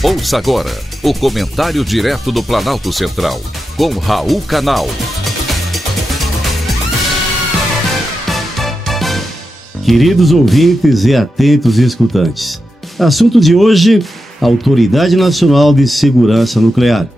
Ouça agora o comentário direto do Planalto Central, com Raul Canal. Queridos ouvintes e atentos escutantes, assunto de hoje: Autoridade Nacional de Segurança Nuclear.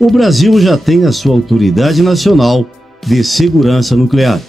O Brasil já tem a sua Autoridade Nacional de Segurança Nuclear.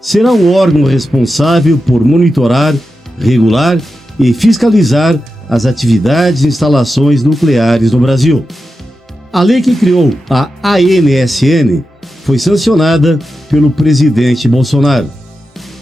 Será o órgão responsável por monitorar, regular e fiscalizar as atividades e instalações nucleares no Brasil. A lei que criou a ANSN foi sancionada pelo presidente Bolsonaro.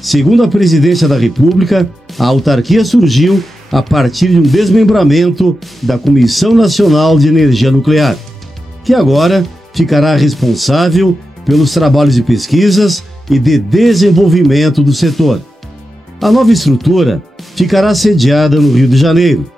Segundo a presidência da República, a autarquia surgiu a partir de um desmembramento da Comissão Nacional de Energia Nuclear, que agora ficará responsável pelos trabalhos de pesquisas e de desenvolvimento do setor. A nova estrutura ficará sediada no Rio de Janeiro,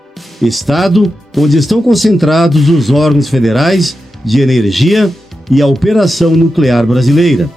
estado onde estão concentrados os órgãos federais de energia e a operação nuclear brasileira,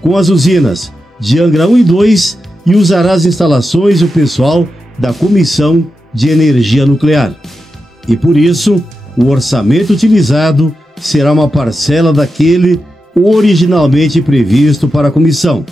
com as usinas de Angra 1 e 2 e usará as instalações e o pessoal da Comissão de Energia Nuclear. E por isso, o orçamento utilizado será uma parcela daquele originalmente previsto para a comissão,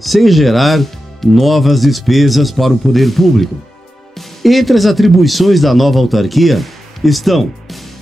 sem gerar novas despesas para o poder público. Entre as atribuições da nova autarquia estão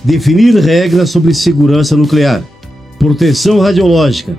definir regras sobre segurança nuclear, proteção radiológica,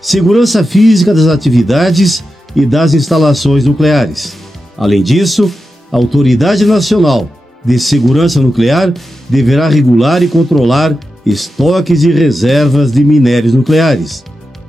segurança física das atividades e das instalações nucleares. Além disso, a Autoridade Nacional de Segurança Nuclear deverá regular e controlar estoques e reservas de minérios nucleares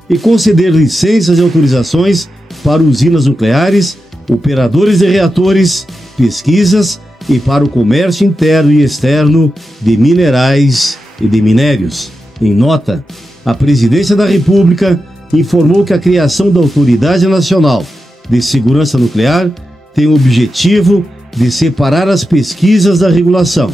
e conceder licenças e autorizações para usinas nucleares, operadores de reatores, pesquisas e para o comércio interno e externo de minerais e de minérios. Em nota, a Presidência da República informou que a criação da Autoridade Nacional de Segurança Nuclear tem o objetivo de separar as pesquisas da regulação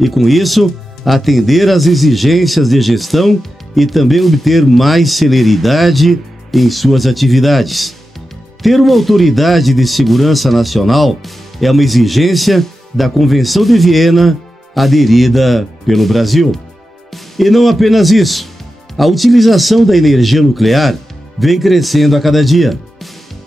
e, com isso, atender às exigências de gestão e também obter mais celeridade em suas atividades. Ter uma autoridade de segurança nacional é uma exigência da Convenção de Viena aderida pelo Brasil. E não apenas isso, a utilização da energia nuclear vem crescendo a cada dia.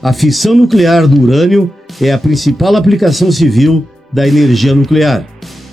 A fissão nuclear do urânio é a principal aplicação civil da energia nuclear,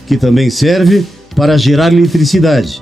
que também serve para gerar eletricidade.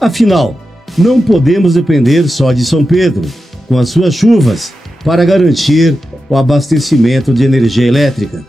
Afinal, não podemos depender só de São Pedro, com as suas chuvas, para garantir o abastecimento de energia elétrica.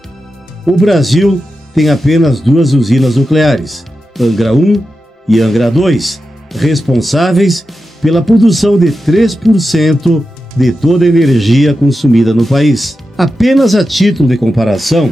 O Brasil tem apenas duas usinas nucleares, Angra 1 e Angra 2, responsáveis pela produção de 3% de toda a energia consumida no país. Apenas a título de comparação,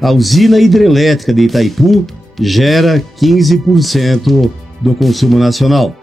a usina hidrelétrica de Itaipu gera 15% do consumo nacional.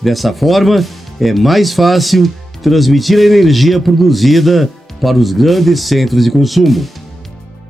Dessa forma, é mais fácil transmitir a energia produzida para os grandes centros de consumo.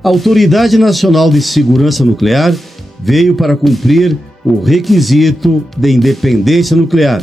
A Autoridade Nacional de Segurança Nuclear veio para cumprir o requisito de independência nuclear,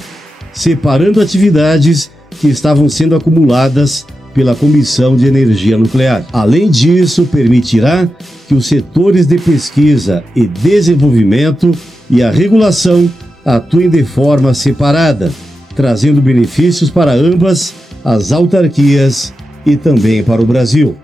separando atividades que estavam sendo acumuladas pela Comissão de Energia Nuclear. Além disso, permitirá que os setores de pesquisa e desenvolvimento e a regulação atuem de forma separada, trazendo benefícios para ambas as autarquias e também para o Brasil.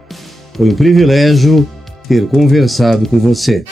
Foi um privilégio ter conversado com você.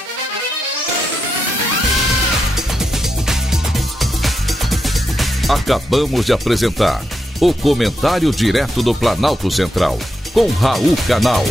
Acabamos de apresentar o Comentário Direto do Planalto Central, com Raul Canal.